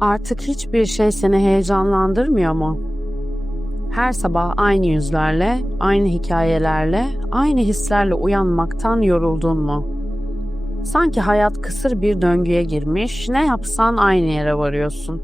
Artık hiçbir şey seni heyecanlandırmıyor mu? Her sabah aynı yüzlerle, aynı hikayelerle, aynı hislerle uyanmaktan yoruldun mu? Sanki hayat kısır bir döngüye girmiş, ne yapsan aynı yere varıyorsun.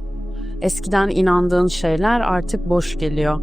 Eskiden inandığın şeyler artık boş geliyor.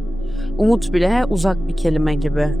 Umut bile uzak bir kelime gibi.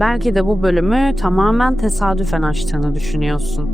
Belki de bu bölümü tamamen tesadüfen açtığını düşünüyorsun.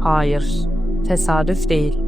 Hayır, tesadüf değil.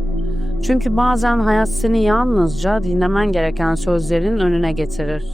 Çünkü bazen hayat seni yalnızca dinlemen gereken sözlerin önüne getirir.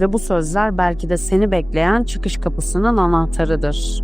Ve bu sözler belki de seni bekleyen çıkış kapısının anahtarıdır.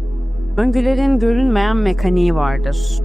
Öngülerin görünmeyen mekaniği vardır.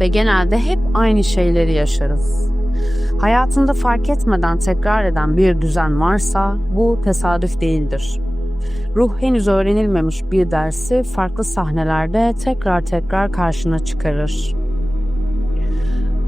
Ve genelde hep aynı şeyleri yaşarız. Hayatında fark etmeden tekrar eden bir düzen varsa bu tesadüf değildir. Ruh henüz öğrenilmemiş bir dersi farklı sahnelerde tekrar tekrar karşına çıkarır.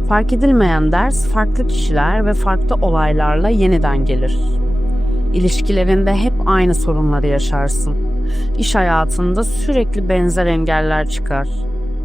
Fark edilmeyen ders farklı kişiler ve farklı olaylarla yeniden gelir. İlişkilerinde hep aynı sorunları yaşarsın. İş hayatında sürekli benzer engeller çıkar.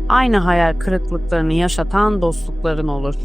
Aynı hayal kırıklıklarını yaşatan dostlukların olur.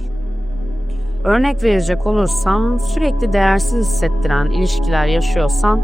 Örnek verecek olursam sürekli değersiz hissettiren ilişkiler yaşıyorsan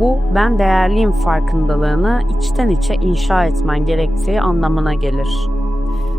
bu ben değerliyim farkındalığını içten içe inşa etmen gerektiği anlamına gelir.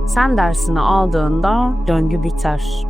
Sen dersini aldığında döngü biter.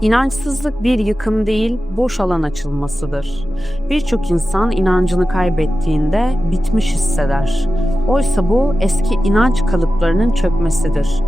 İnançsızlık bir yıkım değil, boş alan açılmasıdır. Birçok insan inancını kaybettiğinde bitmiş hisseder. Oysa bu eski inanç kalıplarının çökmesidir.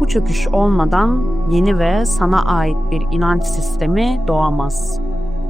Bu çöküş olmadan yeni ve sana ait bir inanç sistemi doğamaz.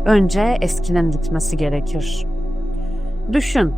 Önce eskinin gitmesi gerekir. Düşün,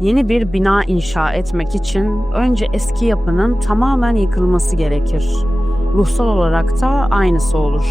yeni bir bina inşa etmek için önce eski yapının tamamen yıkılması gerekir. Ruhsal olarak da aynısı olur.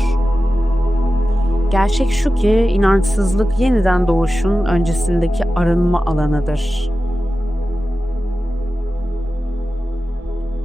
Gerçek şu ki inançsızlık yeniden doğuşun öncesindeki arınma alanıdır.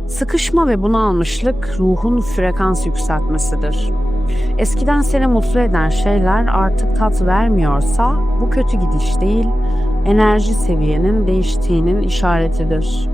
Sıkışma ve bunalmışlık ruhun frekans yükseltmesidir. Eskiden seni mutlu eden şeyler artık tat vermiyorsa bu kötü gidiş değil, enerji seviyenin değiştiğinin işaretidir.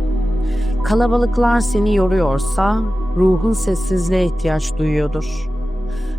Kalabalıklar seni yoruyorsa ruhun sessizliğe ihtiyaç duyuyordur.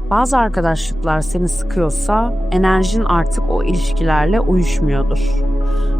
Bazı arkadaşlıklar seni sıkıyorsa enerjin artık o ilişkilerle uyuşmuyordur.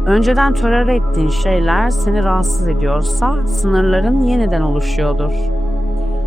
Önceden tolere ettiğin şeyler seni rahatsız ediyorsa sınırların yeniden oluşuyordur.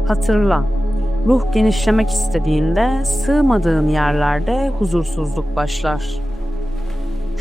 Hatırla, ruh genişlemek istediğinde sığmadığın yerlerde huzursuzluk başlar.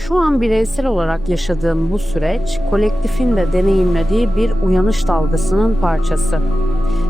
Şu an bireysel olarak yaşadığın bu süreç kolektifin de deneyimlediği bir uyanış dalgasının parçası.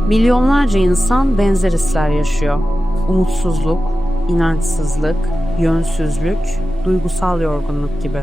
Milyonlarca insan benzer hisler yaşıyor. Umutsuzluk, inançsızlık, yönsüzlük, duygusal yorgunluk gibi.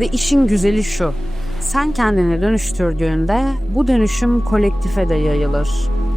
Ve işin güzeli şu. Sen kendini dönüştürdüğünde bu dönüşüm kolektife de yayılır.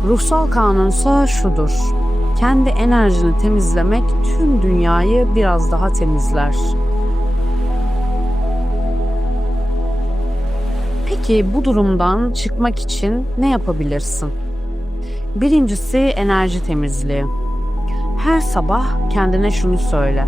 Ruhsal kanunsa şudur. Kendi enerjini temizlemek tüm dünyayı biraz daha temizler. Peki bu durumdan çıkmak için ne yapabilirsin? Birincisi enerji temizliği. Her sabah kendine şunu söyle.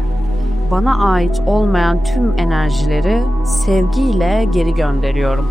Bana ait olmayan tüm enerjileri sevgiyle geri gönderiyorum.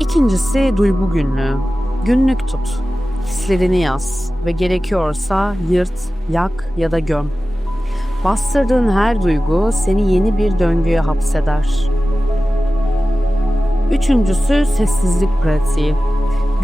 İkincisi duygu günlüğü. Günlük tut. Hislerini yaz ve gerekiyorsa yırt, yak ya da göm. Bastırdığın her duygu seni yeni bir döngüye hapseder. Üçüncüsü sessizlik pratiği.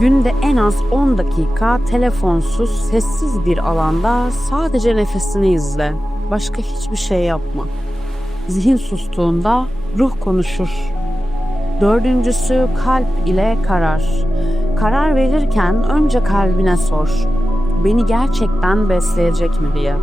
Günde en az 10 dakika telefonsuz, sessiz bir alanda sadece nefesini izle. Başka hiçbir şey yapma. Zihin sustuğunda ruh konuşur. Dördüncüsü kalp ile karar. Karar verirken önce kalbine sor. Beni gerçekten besleyecek mi diye.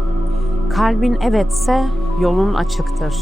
Kalbin evetse yolun açıktır.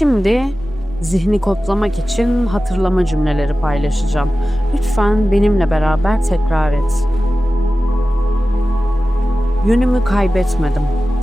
Şimdi zihni kodlamak için hatırlama cümleleri paylaşacağım. Lütfen benimle beraber tekrar et. Yönümü kaybetmedim.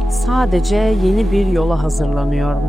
Sadece yeni bir yola hazırlanıyorum.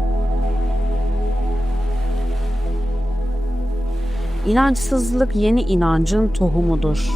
İnançsızlık yeni inancın tohumudur.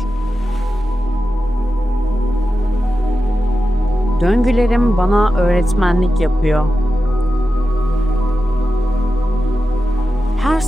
Döngülerim bana öğretmenlik yapıyor.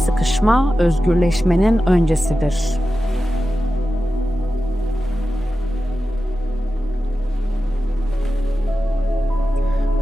Sıkışma özgürleşmenin öncesidir.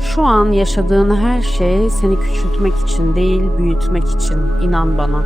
Şu an yaşadığın her şey seni küçültmek için değil, büyütmek için. İnan bana.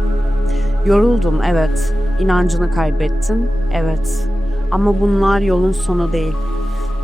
Yoruldun, evet. İnancını kaybettin, evet. Ama bunlar yolun sonu değil.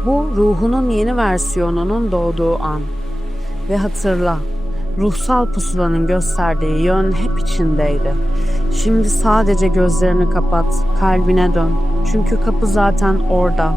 Bu ruhunun yeni versiyonunun doğduğu an. Ve hatırla, ruhsal pusulanın gösterdiği yön hep içindeydi. Şimdi sadece gözlerini kapat, kalbine dön. Çünkü kapı zaten orada.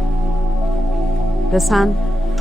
Ve sen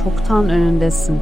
çoktan önündesin.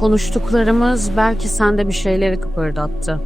Konuştuklarımız belki sende bir şeyleri kıpırdattı.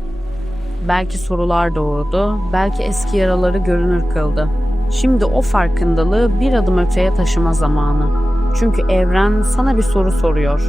Belki sorular doğurdu, belki eski yaraları görünür kıldı. Şimdi o farkındalığı bir adım öteye taşıma zamanı. Çünkü evren sana bir soru soruyor.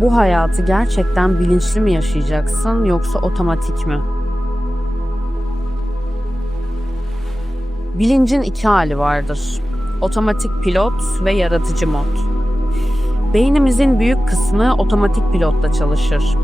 Bu hayatı gerçekten bilinçli mi yaşayacaksın yoksa otomatik mi? Bilincin iki hali vardır. Otomatik pilot ve yaratıcı mod. Beynimizin büyük kısmı otomatik pilotla çalışır.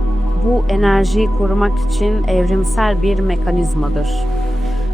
Bu enerjiyi korumak için evrimsel bir mekanizmadır.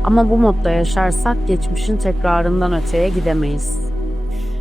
Ama bu modda yaşarsak geçmişin tekrarından öteye gidemeyiz.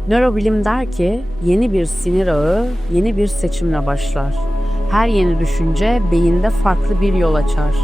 Nörobilim der ki yeni bir sinir ağı yeni bir seçimle başlar. Her yeni düşünce beyinde farklı bir yol açar.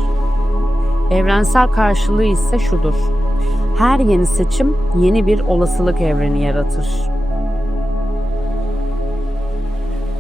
Evrensel karşılığı ise şudur. Her yeni seçim yeni bir olasılık evreni yaratır.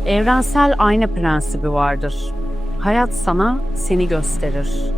Evrensel ayna prensibi vardır. Hayat sana seni gösterir.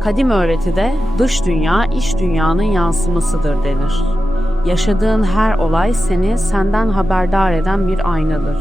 Kadim öğretide dış dünya iç dünyanın yansımasıdır denir. Yaşadığın her olay seni senden haberdar eden bir aynadır.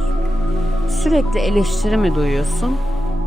Sürekli eleştiri mi duyuyorsun?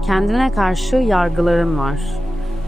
Kendine karşı yargıların var.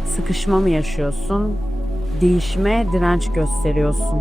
Sıkışma mı yaşıyorsun? Değişime direnç gösteriyorsun.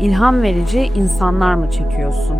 İlham verici insanlar mı çekiyorsun?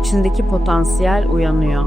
İçindeki potansiyel uyanıyor.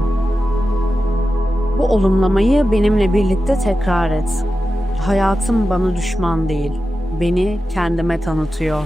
Bu olumlamayı benimle birlikte tekrar et. Hayatım bana düşman değil, beni kendime tanıtıyor.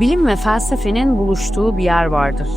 Bilim ve felsefenin buluştuğu bir yer vardır.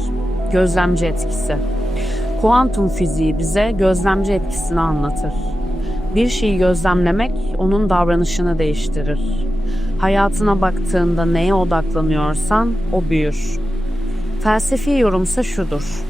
Gözlemci etkisi. Kuantum fiziği bize gözlemci etkisini anlatır. Bir şeyi gözlemlemek onun davranışını değiştirir. Hayatına baktığında neye odaklanıyorsan o büyür. Felsefi yorumsa şudur.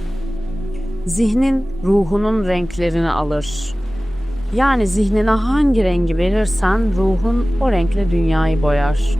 Zihnin ruhunun renklerini alır. Yani zihnine hangi rengi verirsen ruhun o renkle dünyayı boyar.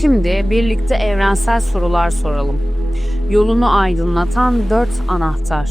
Şimdi birlikte evrensel sorular soralım. Yolunu aydınlatan dört anahtar.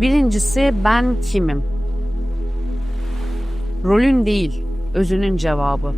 Birincisi ben kimim? Rolün değil, özünün cevabı.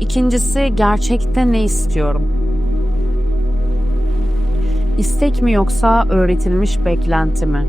İkincisi gerçekte ne istiyorum? İstek mi yoksa öğretilmiş beklenti mi?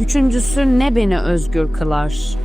Üçüncüsü ne beni özgür kılar?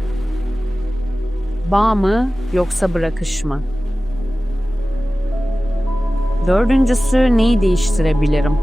Bağ mı yoksa bırakış mı? Dördüncüsü neyi değiştirebilirim?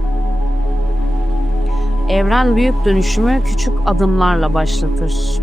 Evren büyük dönüşümü küçük adımlarla başlatır.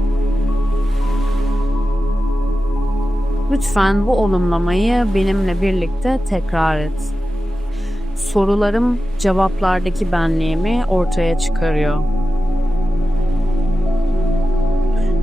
Lütfen bu olumlamayı benimle birlikte tekrar et. Sorularım cevaplardaki benliğimi ortaya çıkarıyor.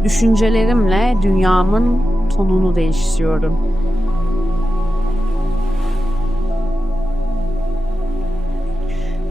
Düşüncelerimle dünyamın tonunu değiştiriyorum.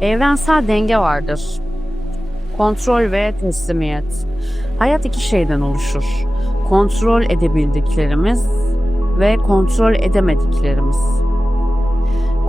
Evrensel denge vardır. Kontrol ve teslimiyet. Hayat iki şeyden oluşur. Kontrol edebildiklerimiz ve kontrol edemediklerimiz.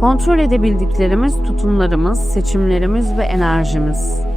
Kontrol edebildiklerimiz tutumlarımız, seçimlerimiz ve enerjimiz.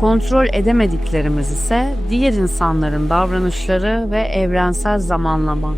Kontrol edemediklerimiz ise diğer insanların davranışları ve evrensel zamanlama.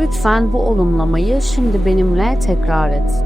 Lütfen bu olumlamayı şimdi benimle tekrar et.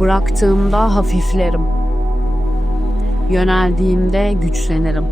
Bıraktığımda hafiflerim. Yöneldiğimde güçlenirim.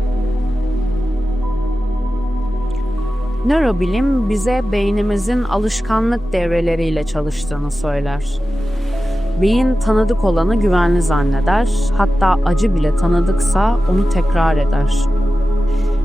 Nörobilim bize beynimizin alışkanlık devreleriyle çalıştığını söyler. Beyin tanıdık olanı güvenli zanneder, hatta acı bile tanıdıksa onu tekrar eder.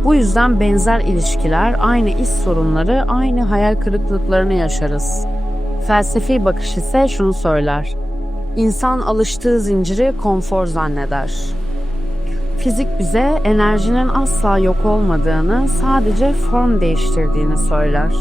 Bu yüzden benzer ilişkiler, aynı iş sorunları, aynı hayal kırıklıklarını yaşarız. Felsefi bakış ise şunu söyler. İnsan alıştığı zinciri konfor zanneder. Fizik bize enerjinin asla yok olmadığını, sadece form değiştirdiğini söyler.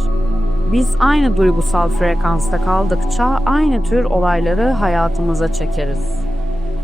Biz aynı duygusal frekansta kaldıkça aynı tür olayları hayatımıza çekeriz.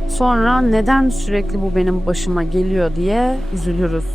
Sonra neden sürekli bu benim başıma geliyor diye üzülürüz.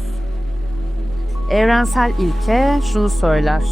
Evrensel ilke şunu söyler.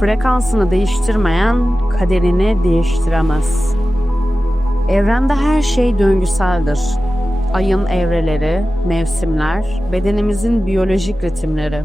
Frekansını değiştirmeyen kaderini değiştiremez. Evrende her şey döngüseldir. Ayın evreleri, mevsimler, bedenimizin biyolojik ritimleri.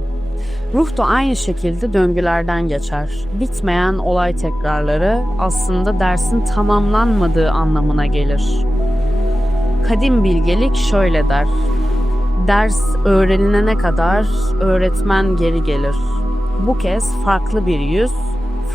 Ruh da aynı şekilde döngülerden geçer. Bitmeyen olay tekrarları aslında dersin tamamlanmadığı anlamına gelir. Kadim bilgelik şöyle der. Ders öğrenilene kadar öğretmen geri gelir. Bu kez farklı bir yüz,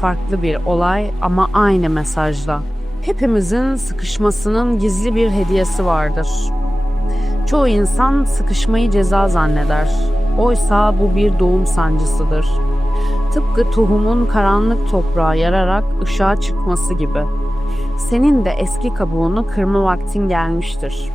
farklı bir olay ama aynı mesajla. Hepimizin sıkışmasının gizli bir hediyesi vardır. Çoğu insan sıkışmayı ceza zanneder. Oysa bu bir doğum sancısıdır. Tıpkı tohumun karanlık toprağa yararak ışığa çıkması gibi. Senin de eski kabuğunu kırma vaktin gelmiştir.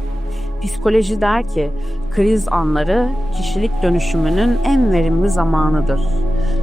Psikoloji der ki, kriz anları kişilik dönüşümünün en verimli zamanıdır.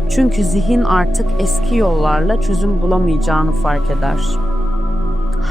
Çünkü zihin artık eski yollarla çözüm bulamayacağını fark eder.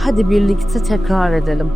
Hadi birlikte tekrar edelim.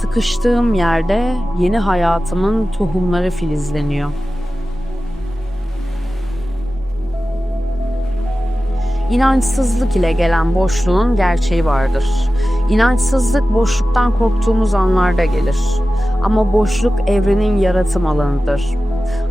Sıkıştığım yerde yeni hayatımın tohumları filizleniyor. İnançsızlık ile gelen boşluğun gerçeği vardır. İnançsızlık boşluktan korktuğumuz anlarda gelir. Ama boşluk evrenin yaratım alanıdır.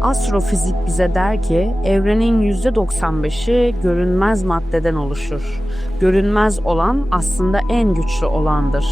Astrofizik bize der ki evrenin %95'i görünmez maddeden oluşur. Görünmez olan aslında en güçlü olandır.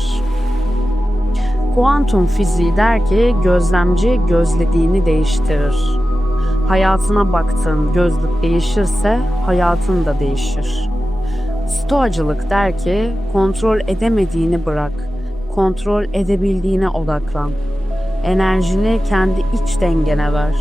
Kuantum fiziği der ki gözlemci gözlediğini değiştirir. Hayatına baktığın gözlük değişirse hayatın da değişir. Stoacılık der ki kontrol edemediğini bırak, kontrol edebildiğine odaklan. Enerjini kendi iç dengene ver.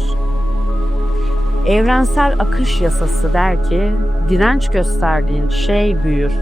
Evrensel akış yasası der ki direnç gösterdiğin şey büyür,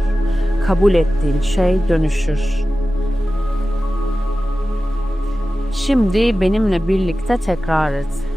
kabul ettiğin şey dönüşür. Şimdi benimle birlikte tekrar et.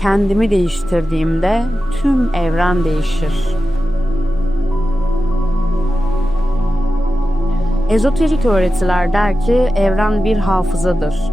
Kendimi değiştirdiğimde tüm evren değişir. Ezoterik öğretiler der ki evren bir hafızadır.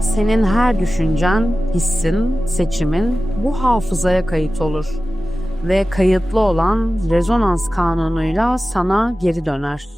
Senin her düşüncen, hissin, seçimin bu hafızaya kayıt olur ve kayıtlı olan rezonans kanunuyla sana geri döner.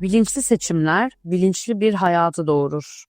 Bilinçli seçimler bilinçli bir hayatı doğurur.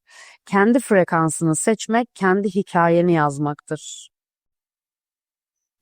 Kendi frekansını seçmek kendi hikayeni yazmaktır.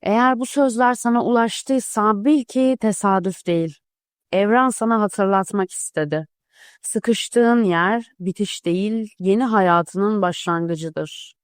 Eğer bu sözler sana ulaştıysa bil ki tesadüf değil. Evren sana hatırlatmak istedi. Sıkıştığın yer bitiş değil, yeni hayatının başlangıcıdır.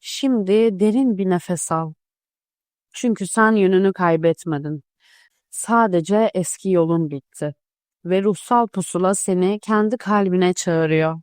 Şimdi derin bir nefes al. Çünkü sen yönünü kaybetmedin. Sadece eski yolun bitti ve ruhsal pusula seni kendi kalbine çağırıyor.